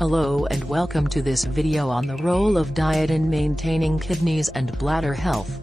Hello and welcome to this video on the role of diet in maintaining kidneys and bladder health.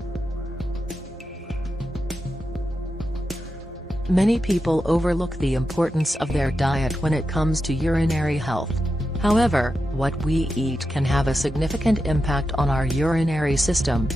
Many people overlook the importance of their diet when it comes to urinary health. However, what we eat can have a significant impact on our urinary system.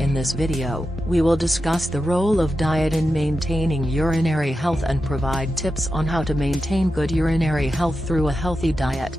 In this video, we will discuss the role of diet in maintaining urinary health and provide tips on how to maintain good urinary health through a healthy diet.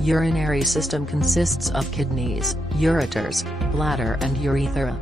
Urinary system consists of kidneys, ureters, bladder and urethra.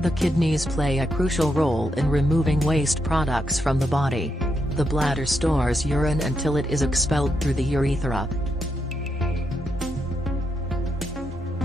The kidneys play a crucial role in removing waste products from the body. The bladder stores urine until it is expelled through the urethra.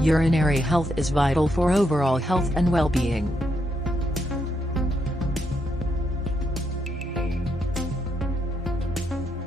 Urinary health is vital for overall health and well-being.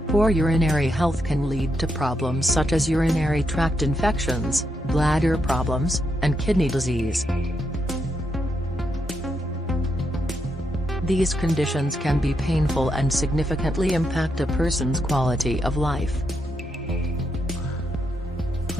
Poor urinary health can lead to problems such as urinary tract infections, bladder problems, and kidney disease. These conditions can be painful and significantly impact a person's quality of life.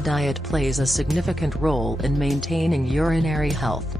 Diet plays a significant role in maintaining urinary health.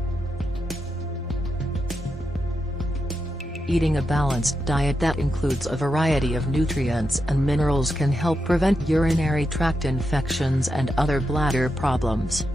Eating a balanced diet that includes a variety of nutrients and minerals can help prevent urinary tract infections and other bladder problems.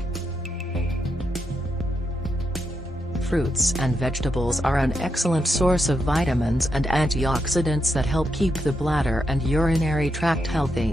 Fruits and vegetables are an excellent source of vitamins and antioxidants that help keep the bladder and urinary tract healthy.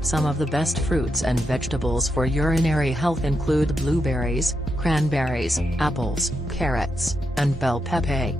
Some of the best fruits and vegetables for urinary health include blueberries, cranberries, apples, carrots, and bell pepper.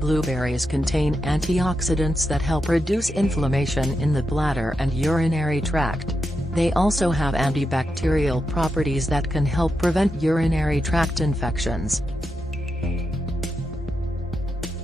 Blueberries contain antioxidants that help reduce inflammation in the bladder and urinary tract. They also have antibacterial properties that can help prevent urinary tract infections.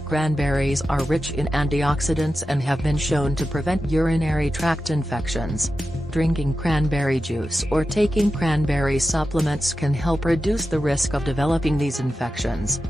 Cranberries are rich in antioxidants and have been shown to prevent urinary tract infections. Drinking cranberry juice or taking cranberry supplements can help reduce the risk of developing these infections.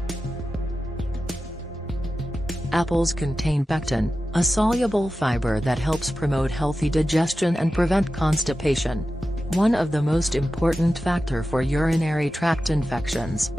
Apples contain pectin, a soluble fiber that helps promote healthy digestion and prevent constipation. One of the most important factor for urinary tract infections.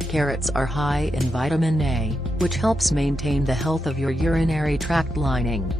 Carrots are high in vitamin A, which helps maintain the health of your urinary tract lining.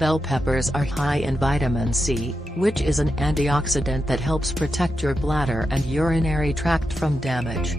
Bell peppers are high in vitamin C, which is an antioxidant that helps protect your bladder and urinary tract from damage.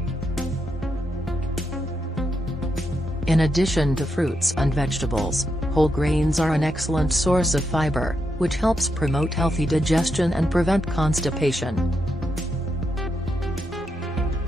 In addition to fruits and vegetables, whole grains are an excellent source of fiber, which helps promote healthy digestion and prevent constipation.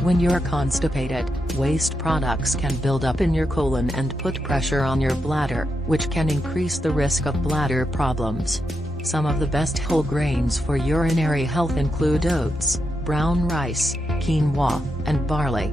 When you're constipated, waste products can build up in your colon and put pressure on your bladder, which can increase the risk of bladder problems. Some of the best whole grains for urinary health include oats, brown rice, quinoa, and barley.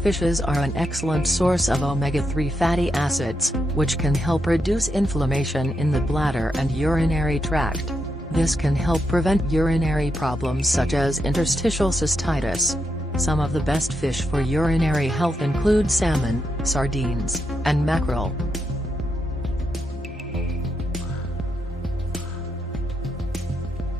Fishes are an excellent source of omega-3 fatty acids, which can help reduce inflammation in the bladder and urinary tract. This can help prevent urinary problems such as interstitial cystitis. Some of the best fish for urinary health include salmon, sardines, and mackerel.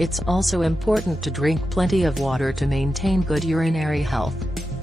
It's also important to drink plenty of water to maintain good urinary health.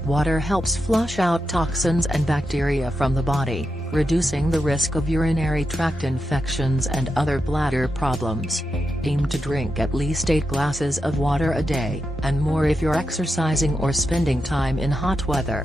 Water helps flush out toxins and bacteria from the body, reducing the risk of urinary tract infections and other bladder problems. Aim to drink at least 8 glasses of water a day, and more if you're exercising or spending time in hot weather.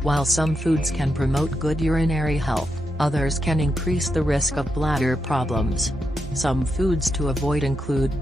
While some foods can promote good urinary health, others can increase the risk of bladder problems. Some foods to avoid include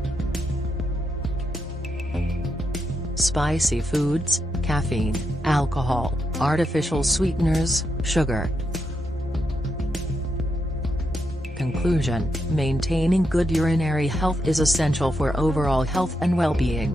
spicy foods, caffeine, alcohol, artificial sweeteners, sugar. Conclusion, maintaining good urinary health is essential for overall health and well-being.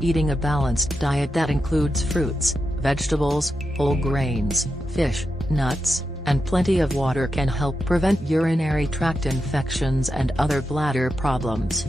Eating a balanced diet that includes fruits, vegetables, whole grains, fish, nuts, and plenty of water can help prevent urinary tract infections and other bladder problems.